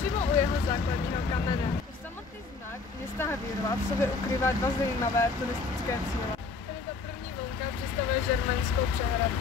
přímo u jeho základního kamene. Samotný znak města Havírova v sobě ukrývá dva zajímavé turistické cíle. Tady ta první vlnka představuje Žermanskou přehradu.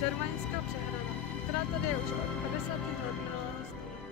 Žermanská přehrada, která tady je už od 50. let minulého století.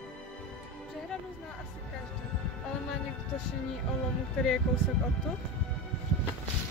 Přehradu zná asi každý, ale má někdo tušení o lomu, který je kousek odtud?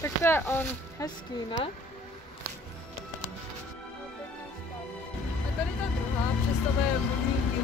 Tak to je on. Hezký, ne?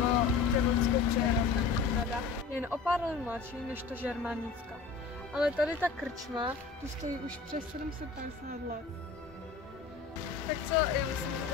Vodní dílo Těmonskou přehrada. Jen o pár let mladší než to Žermanická. Ale tady ta krčma, tu stojí už přes 750 let. Tak co, já myslím, že